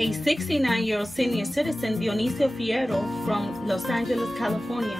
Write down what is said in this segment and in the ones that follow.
A 69-year-old senior citizen, Dionicio Fierro, from Los Angeles, California,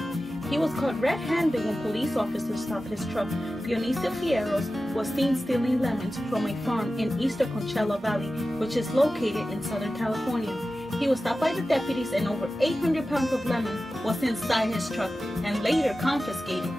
he was caught red-handed when police officers stopped his truck. Dionicio Fierro was seen stealing lemons from a farm in eastern Coachella Valley, which is located in Southern California. He was stopped by the deputies and over 800 pounds of lemon was inside his truck and later confiscated.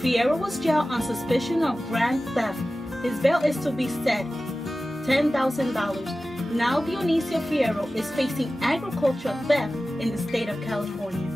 Fierro was jailed on suspicion of grand theft. His bail is to be set $10,000 now Dionicio Fierro is facing agricultural theft in the state of California.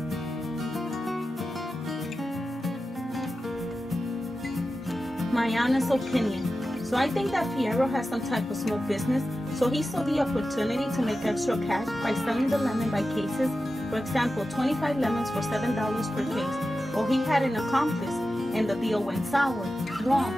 My honest opinion. So I think that Fierro has some type of small business, so he saw the opportunity to make extra cash by selling the lemon by cases. For example, 25 lemons for $7 per case. Or he had an accomplice and the deal went sour, wrong.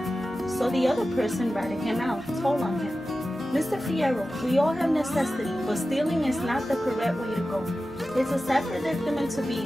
So the other person ratted him out, told on him. Mr. Fierro, we all have necessity, but stealing is not the correct way to go. It's a sad predicament to be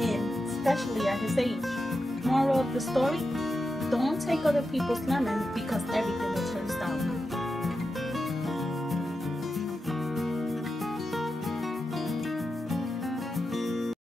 in, especially at his age. Moral of the story, don't take other people's lemon because everything will turn sour.